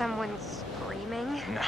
someone screaming? No.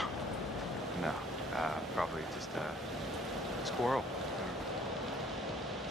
No. Uh, probably just a squirrel. Or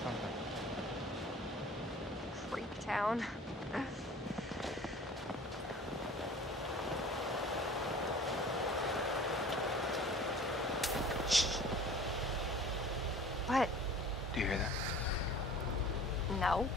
something. Freak town. What? Do you hear that? No.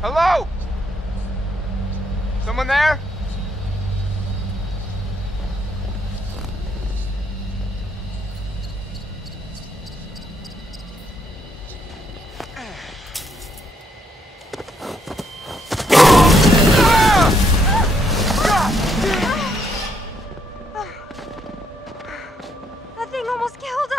Hello? Someone there?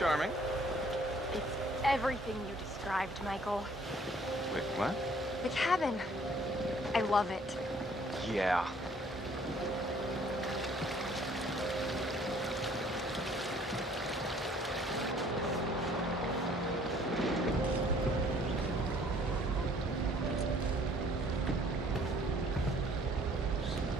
Charming. It's everything you described, Michael. Wait, what? The cabin. I love it. Yeah.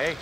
Hey,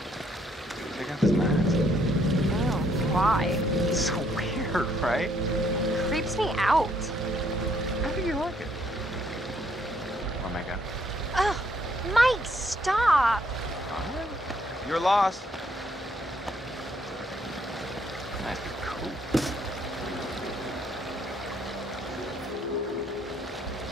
check out this mask. Oh, why? It's so weird, right? Creeps me out. How do you like it? Oh my god. Ugh, Mike, stop. Alright. You're lost.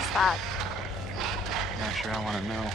Is that? Not sure I want to know.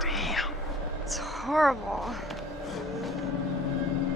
Damn. It's horrible.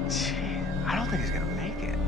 Gee, I don't think he's gonna make it.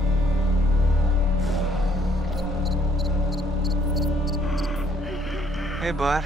Hey, bud.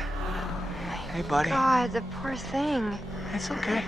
Hey, buddy. God, the poor thing. It's okay.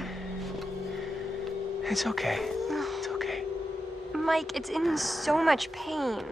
It's okay. It's okay. Mike, it's in so much pain.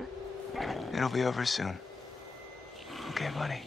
It'll be over soon. Okay, buddy.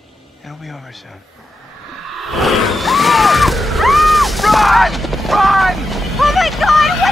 It'll be over soon. Ah! Ah! Run! Run! Oh my god,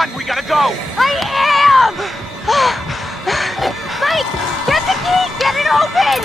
on, we gotta go! I am! Mike, get the key! Get it open!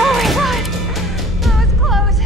Oh my god! That was close.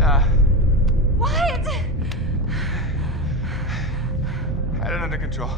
Uh, What? had it under control.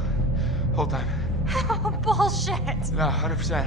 Whole time. Oh, bullshit. No, 100%, 100%,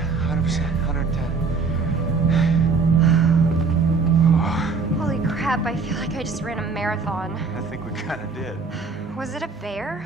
110. Holy crap, I feel like I just ran a marathon. I think we kinda did. Was it a bear?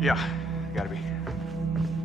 Yeah, gotta be.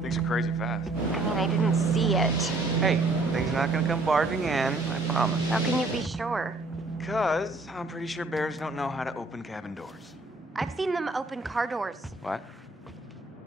Things are crazy fast. I mean, I didn't see it. Hey, things not gonna come barging in, I promise. How can you be sure? Cause I'm pretty sure bears don't know how to open cabin doors. I've seen them open car doors What?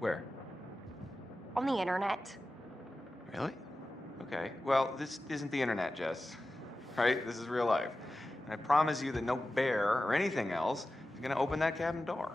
Where? on the internet. Really? Okay. Well, this isn't the internet, Jess. Right? This is real life. And I promise you that no bear or anything else is gonna open that cabin door.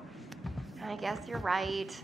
I guess you're right.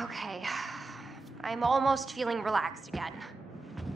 Okay. I'm almost feeling relaxed again.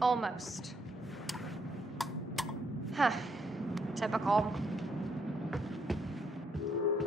Almost. Huh. Typical.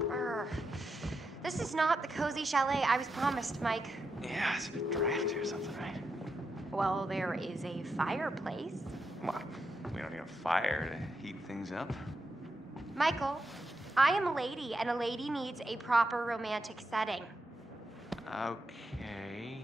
Urgh. This is not the cozy chalet I was promised, Mike. Yeah, it's a bit drafty or something, right? Well, there is a fireplace. Come on. We don't need a fire to heat things up. Michael, I am a lady, and a lady needs a proper romantic setting. Okay.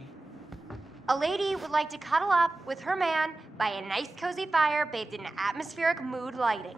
A lady would like to cuddle up with her man by a nice cozy fire bathed in atmospheric mood lighting.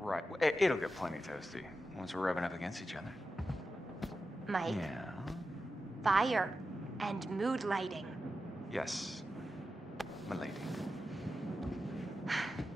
Right. It- It'll get plenty toasty once we're rubbing up against each other. Mike, Yeah. fire and mood lighting. Yes. My lady.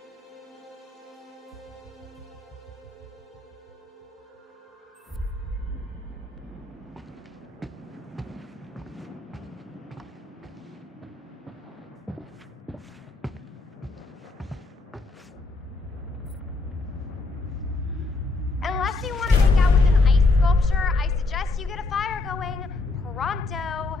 sculpture, I suggest you get a fire going pronto.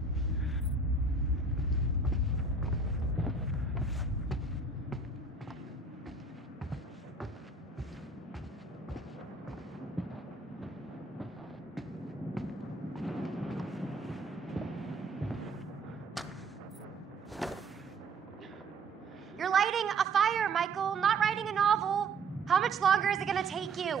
You're lighting a fire, Michael, not writing a novel. How much longer is it gonna take you?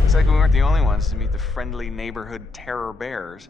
Looks like we weren't the only ones to meet the friendly neighborhood terror bears.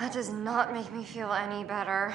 That does not make me feel any better.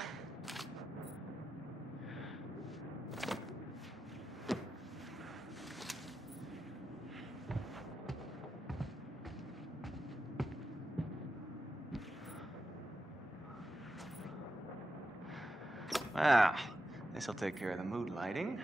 Ah, wow. This'll take care of the mood lighting.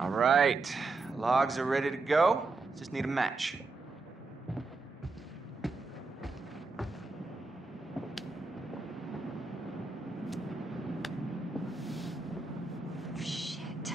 All right. Logs are ready to go. Just need a match. Shit.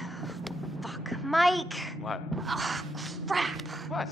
Fuck. Mike! What? Ugh, crap. What?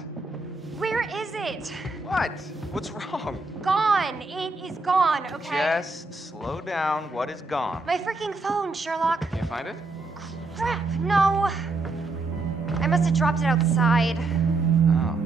Where is it? What? What's wrong? Gone. It is gone, okay? Jess, slow down. What is gone? My freaking phone, Sherlock. Can't find it? Crap. No. I must have dropped it outside. Oh.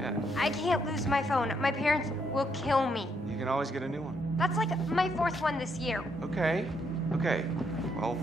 Shit. I can't lose my phone. My parents will kill me. You can always get a new one. That's like my fourth one this year. Okay. Okay. Well,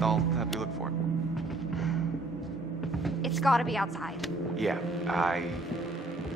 I'll have you look for it. It's gotta be outside. Yeah, I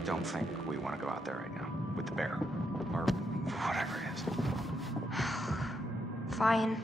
don't think we want to go out there right now with the bear or whatever it is. Fine.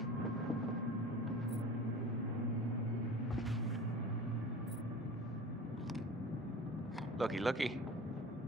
Looky, looky.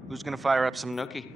Who's gonna fire up some nookie?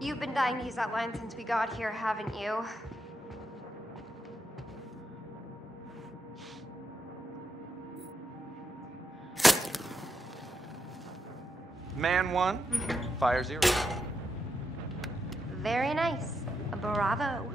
You've been dying to use that line since we got here, haven't you? Man one, fire zero. Very nice. Bravo.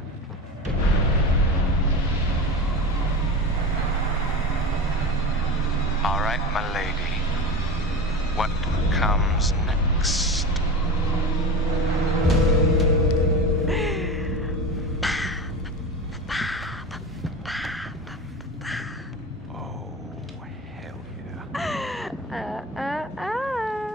All right, my lady. What comes next?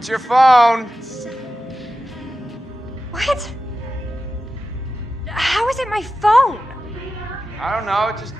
It's your phone. What? How is it my phone? I don't know. It just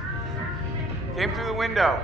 came through the window.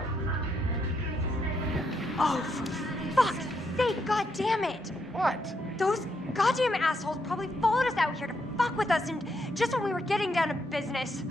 Oh, for fuck's sake, god damn it! What? Those goddamn assholes probably followed us out here to fuck with us and just when we were getting down to business.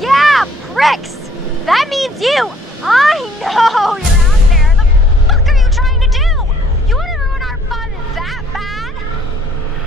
Yeah, pricks! That means you! I know you're out there! The fuck are you trying to do? You wanna ruin our fun that bad?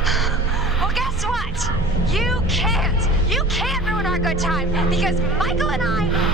Well, guess what? You can't! You can't ruin our good time because Michael and I